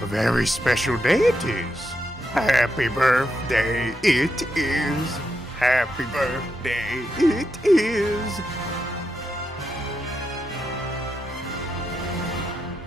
Very special day it is. Happy birthday, it is. Happy birthday, it is.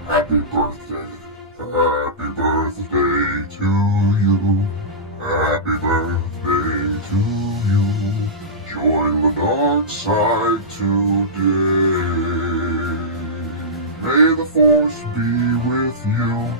Happy birthday, happy birthday to you. Happy birthday to you. Join the dark side today. May the force be with you.